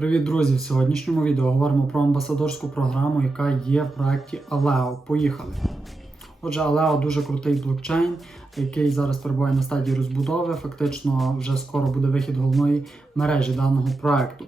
Привіт, друзі! В сьогоднішньому відео говоримо про амбасадорську програму, яка є в проєкті Aleo. Поїхали! Отже, Aleo дуже крутий блокчейн, який зараз перебуває на стадії розбудови. Фактично, вже скоро буде вихід головної мережі даного проекту.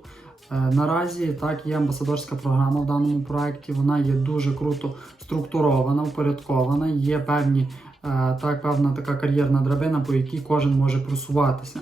Е, Наразі так є амбасадорська програма в даному проєкті. Вона є дуже круто структурована, упорядкована. Є певні е, так, певна така кар'єрна драбина, по якій кожен може просуватися.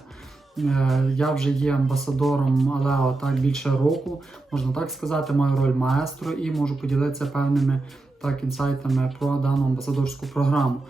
Е, Я вже є амбасадором Алео так більше року, можна так сказати, маю роль маестро і можу поділитися певними так інсайтами про дану амбасадорську програму.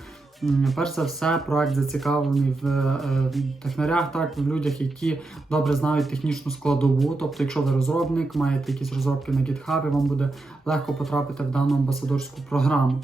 Перш за все, проект зацікавлений в е, технарях, так в людях, які добре знають технічну складову. Тобто, якщо ви розробник, маєте якісь розробки на GitHub, вам буде легко потрапити в дану амбасадорську програму.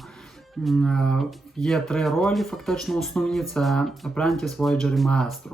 Е, Є три ролі, фактично основні: це Apprentice, Voyager і Maestro.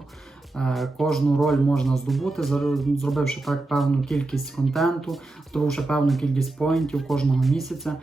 Е, Кожну роль можна здобути, зробивши так певну кількість контенту, здобувши певну кількість поінтів кожного місяця,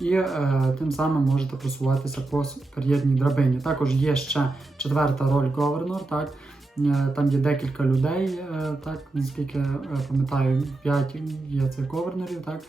і е, тим самим можете просуватися по кар'єрній драбині. Також є ще четверта роль Governor, так. Е, Там є декілька людей, е, так, наскільки е, пам'ятаю, 5 є цих говернерів, так.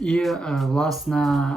І е, власне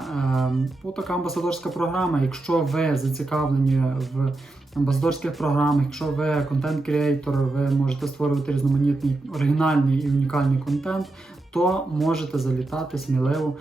е, така амбасадорська програма. Якщо ви зацікавлені в амбасадорських програмах, якщо ви контент-креатор, ви можете створювати різноманітний оригінальний і унікальний контент, то можете залітати сміливо.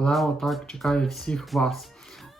Лео так чекає всіх вас.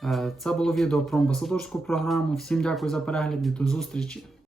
Е, Це було відео про амбасадорську програму. Всім дякую за перегляд і до зустрічі!